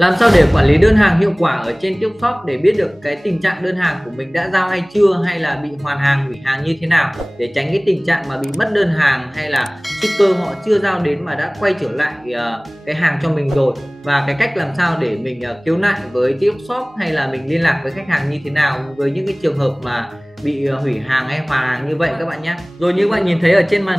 Làm sao để quản lý đơn hàng hiệu quả ở trên TikTok để biết được cái tình trạng đơn hàng của mình đã giao hay chưa hay là bị hoàn hàng hủy hàng như thế nào? Để tránh cái tình trạng mà bị mất đơn hàng hay là shipper họ chưa giao đến mà đã quay trở lại uh, cái hàng cho mình rồi? Và cái cách làm sao để mình uh, khiếu nại với TikTok hay là mình liên lạc với khách hàng như thế nào? Với những cái trường hợp mà bị ờ, hủy hàng hay hoàn hàng như vậy các bạn nhé. Rồi như các bạn nhìn thấy ở trên màn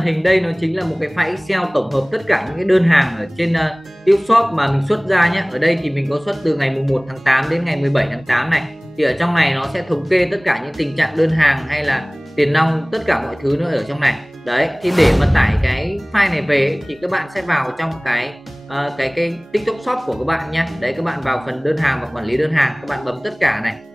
hình đây nó chính là một cái file Excel tổng hợp tất cả những cái đơn hàng ở trên uh, shop mà mình xuất ra nhé. Ở đây thì mình có xuất từ ngày 1 tháng 8 đến ngày 17 tháng 8 này. Thì ở trong này nó sẽ thống kê tất cả những tình trạng đơn hàng hay là tiền nong tất cả mọi thứ nữa ở trong này. Đấy thì để mà tải cái file này về thì các bạn sẽ vào trong cái uh, cái cái TikTok shop của các bạn nhé. Đấy các bạn vào phần đơn hàng và quản lý đơn hàng các bạn bấm tất cả này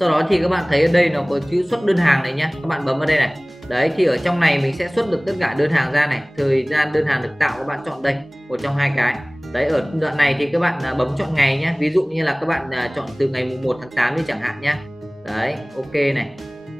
sau đó thì các bạn thấy ở đây nó có chữ xuất đơn hàng này nhé các bạn bấm vào đây này. Đấy, thì ở trong này mình sẽ xuất được tất cả đơn hàng ra này. Thời gian đơn hàng được tạo các bạn chọn đây, một trong hai cái. Đấy, ở đoạn này thì các bạn à, bấm chọn ngày nhé ví dụ như là các bạn à, chọn từ ngày 1 tháng 8 đi chẳng hạn nhé đấy, ok này.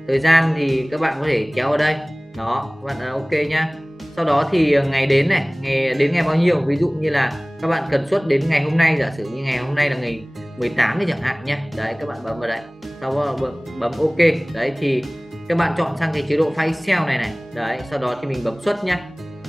Thời gian thì các bạn có thể kéo ở đây. Đó, các bạn à, ok nhá. Sau đó thì ngày đến này. Ngày đến ngày bao nhiêu? Ví dụ như là các bạn cần xuất đến ngày hôm nay, giả sử như ngày hôm nay là ngày 18 thì chẳng hạn nhé đấy, các bạn bấm vào đây sau đó bấm, bấm ok. Đấy thì các bạn chọn sang cái chế độ file Excel này này. Đấy sau đó thì mình bấm xuất nhé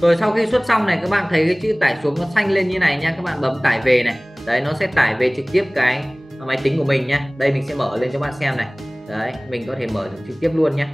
rồi sau khi xuất xong này các bạn thấy cái chữ tải xuống nó xanh lên như này nha các bạn bấm tải về này. Đấy nó sẽ tải về trực tiếp cái máy tính của mình nhé đây mình sẽ mở lên cho bạn xem này. Đấy mình có thể mở được trực tiếp luôn nhé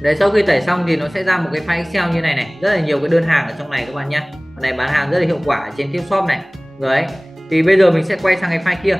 đấy sau khi tải xong thì nó sẽ ra một cái file Excel như này này. Rất là nhiều cái đơn hàng ở trong này các bạn nhé này bán hàng rất là hiệu quả trên tiếp shop này. Đấy thì bây giờ mình sẽ quay sang cái file kia.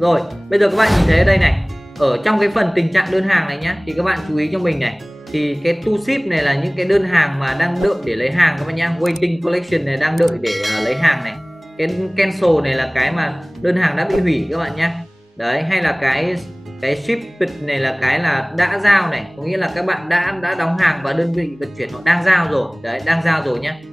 Rồi bây giờ các bạn nhìn thấy ở đây này ở trong cái phần tình trạng đơn hàng này nhá thì các bạn chú ý cho mình này. Thì cái to ship này là những cái đơn hàng mà đang đợi để lấy hàng các bạn nhá. Waiting collection này đang đợi để uh, lấy hàng này. Cái cancel này là cái mà đơn hàng đã bị hủy các bạn nhá. Đấy hay là cái cái ship này là cái là đã giao này. Có nghĩa là các bạn đã đã đóng hàng và đơn vị vận chuyển họ đang giao rồi. Đấy đang giao rồi nhá.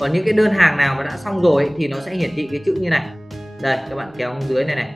Còn những cái đơn hàng nào mà đã xong rồi thì nó sẽ hiển thị cái chữ như này. Đây các bạn kéo dưới này này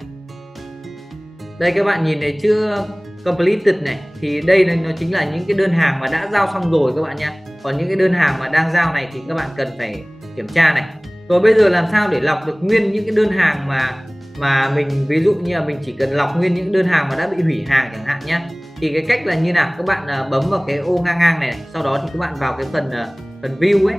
đây các bạn nhìn thấy chưa? Completed này. Thì đây nó chính là những cái đơn hàng mà đã giao xong rồi các bạn nha. Còn những cái đơn hàng mà đang giao này thì các bạn cần phải kiểm tra này. Rồi bây giờ làm sao để lọc được nguyên những cái đơn hàng mà mà mình ví dụ như là mình chỉ cần lọc nguyên những đơn hàng mà đã bị hủy hàng chẳng hạn nhé thì cái cách là như nào? Các bạn à, bấm vào cái ô ngang ngang này, này sau đó thì các bạn vào cái phần à, phần view ấy.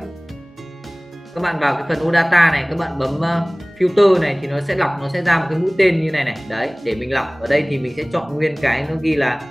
Các bạn vào cái phần ô data này các bạn bấm à, filter này thì nó sẽ lọc nó sẽ ra một cái mũi tên như này này. Đấy để mình lọc. Ở đây thì mình sẽ chọn nguyên cái nó ghi là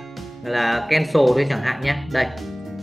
là cancel thôi chẳng hạn nhé. Đây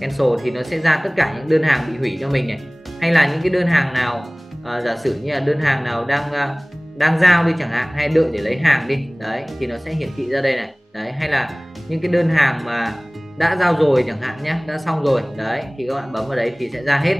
cancel thì nó sẽ ra tất cả những đơn hàng bị hủy cho mình này. Hay là những cái đơn hàng nào à, giả sử như là đơn hàng nào đang uh, đang giao đi chẳng hạn hay đợi để lấy hàng đi. Đấy thì nó sẽ hiển thị ra đây này. Đấy hay là những cái đơn hàng mà đã giao rồi chẳng hạn nhé đã xong rồi. Đấy thì các bạn bấm vào đấy thì sẽ ra hết.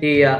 Thì uh,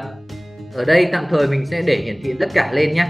ở đây tạm thời mình sẽ để hiển thị tất cả lên nhé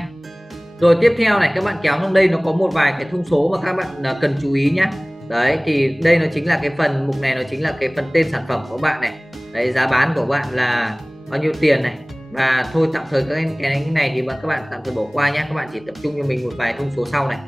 rồi tiếp theo này, các bạn kéo trong đây, nó có một vài cái thông số mà các bạn à, cần chú ý nhé đấy, thì đây nó chính là cái phần, mục này nó chính là cái phần tên sản phẩm của bạn này. Đấy, giá bán của bạn là bao nhiêu tiền này. Và thôi, tạm thời các cái này thì các bạn tạm thời bỏ qua nhé các bạn chỉ tập trung cho mình một vài thông số sau này.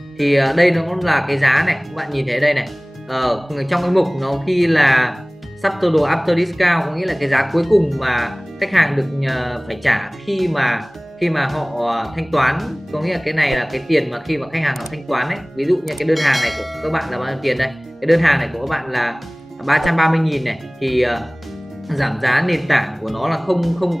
Thì à, đây nó cũng là cái giá này, các bạn nhìn thấy đây này. Ờ, ở trong cái mục nó khi là subtotal after discount, có nghĩa là cái giá cuối cùng mà khách hàng được ờ, phải trả khi mà khi mà họ ờ, thanh toán. Có nghĩa là cái này là cái tiền mà khi mà khách hàng họ thanh toán đấy ví dụ như cái đơn hàng này của các bạn là bao nhiêu tiền đây? Cái đơn hàng này của các bạn là 330.000 này. Thì uh, giảm giá nền tảng của nó là không không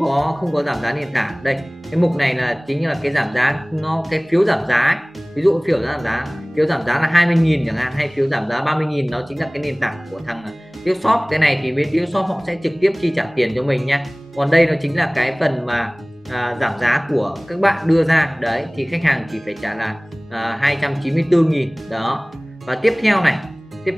có không có giảm giá nền tảng. Đây cái mục này là chính là cái giảm giá nó cái phiếu giảm giá ấy. ví dụ phiếu giảm giá phiếu giảm giá là 20.000 chẳng hạn hay phiếu giảm giá 30.000 nó chính là cái nền tảng của thằng Tiêu shop. Cái này thì bên Tiêu shop họ sẽ trực tiếp chi trả tiền cho mình nha. Còn đây nó chính là cái phần mà à, giảm giá của các bạn đưa ra. Đấy thì khách hàng chỉ phải trả là à, 294.000 đó. Và tiếp theo này tiếp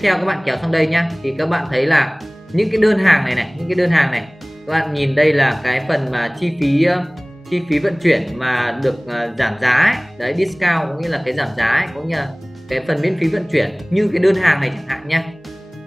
theo các bạn kéo sang đây nhá. Thì các bạn thấy là những cái đơn hàng này này những cái đơn hàng này các bạn nhìn đây là cái phần mà chi phí chi phí vận chuyển mà được uh, giảm giá ấy. đấy discount có nghĩa là cái giảm giá ấy, cũng như là cái phần miễn phí vận chuyển như cái đơn hàng này chẳng hạn nhá.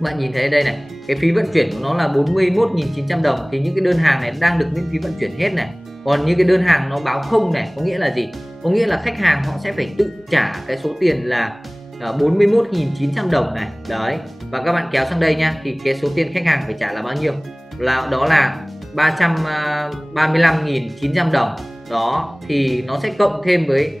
Bạn nhìn thấy đây này cái phí vận chuyển của nó là 41.900 đồng, thì những cái đơn hàng này đang được miễn phí vận chuyển hết này. Còn những cái đơn hàng nó báo không này, có nghĩa là gì? Có nghĩa là khách hàng họ sẽ phải tự trả cái số tiền là à, 41.900 đồng này. Đấy, và các bạn kéo sang đây nha thì cái số tiền khách hàng phải trả là bao nhiêu? Là, đó là 335.900 à, đồng. Đó, thì nó sẽ cộng thêm với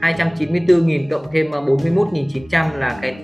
294.000 cộng thêm à, 41.900 là cái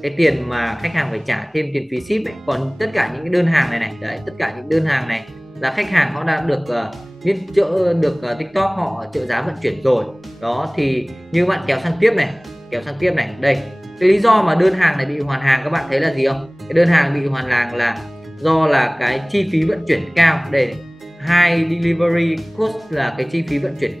cái tiền mà khách hàng phải trả thêm tiền phí ship ấy. còn tất cả những cái đơn hàng này này đấy tất cả những đơn hàng này là khách hàng họ đã được uh, miễn trợ được uh, TikTok họ trợ giá vận chuyển rồi. Đó thì như bạn kéo sang tiếp này kéo sang tiếp này đây. Cái lý do mà đơn hàng này bị hoàn hàng các bạn thấy là gì không? Cái đơn hàng bị hoàn hàng là do là cái chi phí vận chuyển cao. Để hai delivery cost là cái chi phí vận chuyển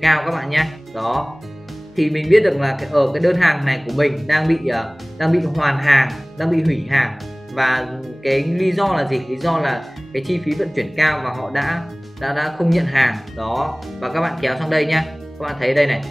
cao các bạn nhé. Đó thì mình biết được là ở cái đơn hàng này của mình đang bị uh, đang bị hoàn hàng đang bị hủy hàng. Và cái lý do là gì? Lý do là cái chi phí vận chuyển cao và họ đã đã đã không nhận hàng. Đó. Và các bạn kéo sang đây nhá. Các bạn thấy đây này.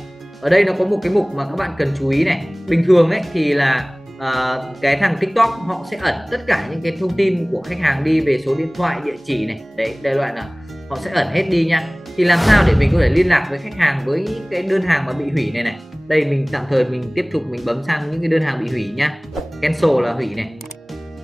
Ở đây nó có một cái mục mà các bạn cần chú ý này. Bình thường ấy thì là uh, cái thằng tiktok họ sẽ ẩn tất cả những cái thông tin của khách hàng đi về số điện thoại địa chỉ này. Đấy đây loại nào họ sẽ ẩn hết đi nha. Thì làm sao để mình có thể liên lạc với khách hàng với cái đơn hàng mà bị hủy này này? Đây mình tạm thời mình tiếp tục mình bấm sang những cái đơn hàng bị hủy nhá cancel là hủy này.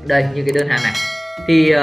Đây như cái đơn hàng này. Thì uh,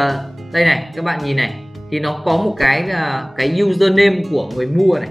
đây này các bạn nhìn này. Thì nó có một cái uh, cái username của người mua này.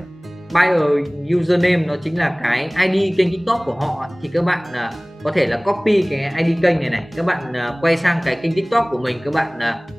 Buyer username nó chính là cái ID kênh tiktok của họ thì các bạn uh, có thể là copy cái ID kênh này này. Các bạn uh, quay sang cái kênh tiktok của mình các bạn uh,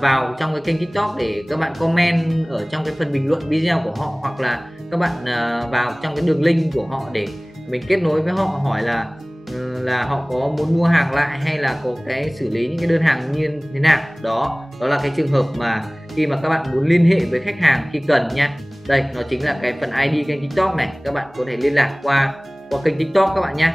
vào trong cái kênh tiktok để các bạn comment ở trong cái phần bình luận video của họ, hoặc là các bạn ờ, vào trong cái đường link của họ để mình kết nối với họ, hỏi là ừ, là họ có muốn mua hàng lại hay là có cái xử lý những cái đơn hàng như thế nào. Đó đó là cái trường hợp mà khi mà các bạn muốn liên hệ với khách hàng khi cần nha. Đây, nó chính là cái phần ID kênh tiktok này, các bạn có thể liên lạc qua qua kênh tiktok các bạn nhé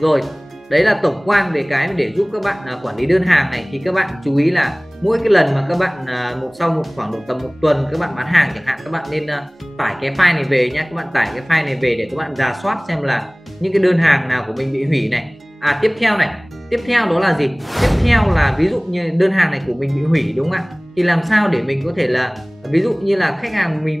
rồi đấy là tổng quan về cái để giúp các bạn à, quản lý đơn hàng này. Thì các bạn chú ý là mỗi cái lần mà các bạn à, một sau một khoảng độ tầm một tuần, các bạn bán hàng chẳng hạn, các bạn nên à, tải cái file này về nhé các bạn tải cái file này về để các bạn giả soát xem là những cái đơn hàng nào của mình bị hủy này. À tiếp theo này tiếp theo đó là gì? Tiếp theo là ví dụ như đơn hàng này của mình bị hủy đúng không ạ? Thì làm sao để mình có thể là ví dụ như là khách hàng mình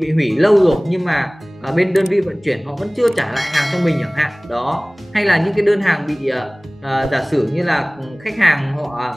bị hủy lâu rồi nhưng mà ở bên đơn vị vận chuyển họ vẫn chưa trả lại hàng cho mình chẳng hạn. Đó. Hay là những cái đơn hàng bị uh, giả sử như là ừ, khách hàng họ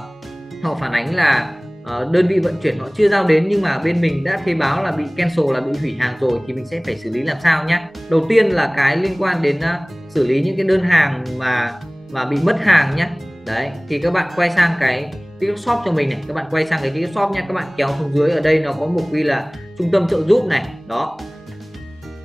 họ phản ánh là uh, đơn vị vận chuyển họ chưa giao đến nhưng mà bên mình đã thấy báo là bị cancel là bị hủy hàng rồi thì mình sẽ phải xử lý làm sao nhé đầu tiên là cái liên quan đến uh, xử lý những cái đơn hàng mà mà bị mất hàng nhé đấy thì các bạn quay sang cái TikTok Shop cho mình này. Các bạn quay sang cái TikTok Shop nha các bạn kéo xuống dưới ở đây nó có mục ghi là trung tâm trợ giúp này. Đó.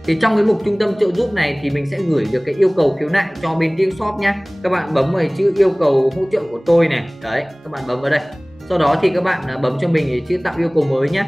Thì trong cái mục trung tâm trợ giúp này thì mình sẽ gửi được cái yêu cầu khiếu nại cho bên TikTok Shop nhá, các bạn bấm vào chữ yêu cầu hỗ trợ của tôi này. Đấy các bạn bấm vào đây. Sau đó thì các bạn à, bấm cho mình chữ tạo yêu cầu mới nhé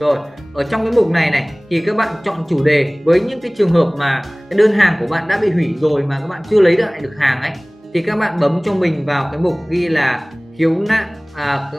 rồi ở trong cái mục này này thì các bạn chọn chủ đề với những cái trường hợp mà cái đơn hàng của bạn đã bị hủy rồi mà các bạn chưa lấy lại được hàng ấy thì các bạn bấm cho mình vào cái mục ghi là khiếu nại à,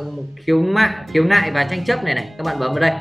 khiếu nại khiếu nại và tranh chấp này này các bạn bấm vào đây.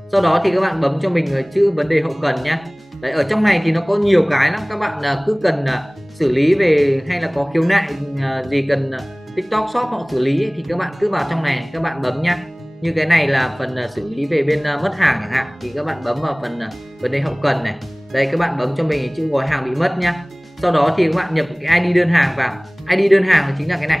Sau đó thì các bạn bấm cho mình chữ vấn đề hậu cần nhé đấy ở trong này thì nó có nhiều cái lắm các bạn à, cứ cần à, xử lý về hay là có khiếu nại à, gì cần à, tiktok shop họ xử lý thì các bạn cứ vào trong này các bạn bấm nhá. Như cái này là phần à, xử lý về bên à, mất hàng chẳng hạn thì các bạn bấm vào phần vấn đề hậu cần này. Đây các bạn bấm cho mình chữ gói hàng bị mất nhá sau đó thì các bạn nhập cái ID đơn hàng vào. ID đơn hàng chính là cái này.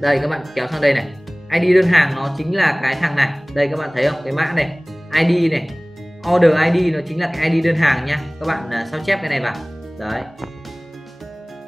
Đây các bạn kéo sang đây này. ID đơn hàng nó chính là cái thằng này. Đây các bạn thấy không? Cái mã này. ID này. Order ID nó chính là cái ID đơn hàng nha. Các bạn uh, sao chép cái này vào. Đấy.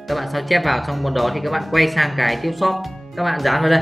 Các bạn sao chép vào trong môn đó thì các bạn quay sang cái tiếp shop. Các bạn dán vào đây.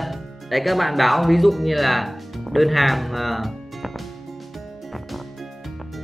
Đấy các bạn báo ví dụ như là đơn hàng uh,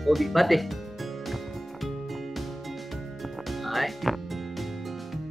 tôi bị mất đi.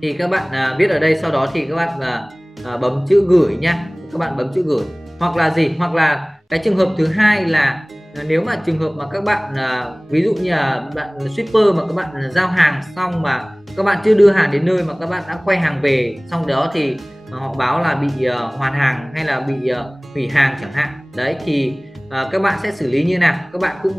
Thì các bạn à, viết ở đây sau đó thì các bạn uh, à, bấm chữ gửi nha. Các bạn bấm chữ gửi. Hoặc là gì? Hoặc là cái trường hợp thứ hai là à, nếu mà trường hợp mà các bạn à, ví dụ như là bạn shipper mà các bạn giao hàng xong mà các bạn chưa đưa hàng đến nơi mà các bạn đã quay hàng về xong đó thì họ báo là bị uh, hoàn hàng hay là bị uh, hủy hàng chẳng hạn. Đấy thì uh, các bạn sẽ xử lý như nào? Các bạn cũng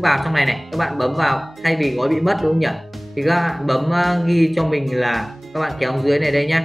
vào trong này này. Các bạn bấm vào thay vì gói bị mất đúng không nhỉ? Thì các bạn bấm uh, ghi cho mình là các bạn kéo dưới này đây nhé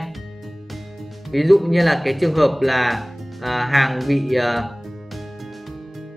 ví dụ như là cái trường hợp là à, hàng bị à,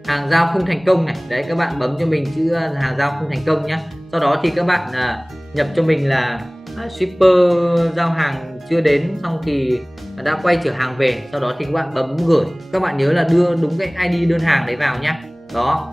hàng giao không thành công này. Đấy các bạn bấm cho mình chữ à, hàng giao không thành công nhé sau đó thì các bạn à, nhập cho mình là à, shipper giao hàng chưa đến xong thì đã quay trở hàng về. Sau đó thì các bạn bấm gửi. Các bạn nhớ là đưa đúng cái ID đơn hàng đấy vào nhé đó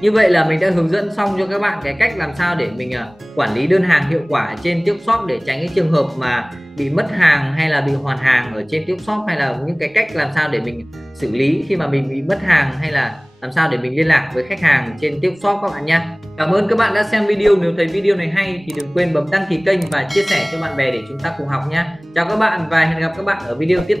như vậy là mình đã hướng dẫn xong cho các bạn cái cách làm sao để mình à, quản lý đơn hàng hiệu quả trên tiếp shop để tránh cái trường hợp mà bị mất hàng hay là bị hoàn hàng ở trên tiếp shop hay là những cái cách làm sao để mình xử lý khi mà mình bị mất hàng hay là làm sao để mình liên lạc với khách hàng trên tiếp shop các bạn nhé Cảm ơn các bạn đã xem video. Nếu thấy video này hay thì đừng quên bấm đăng ký kênh và chia sẻ cho bạn bè để chúng ta cùng học nhé Chào các bạn và hẹn gặp các bạn ở video tiếp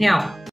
theo.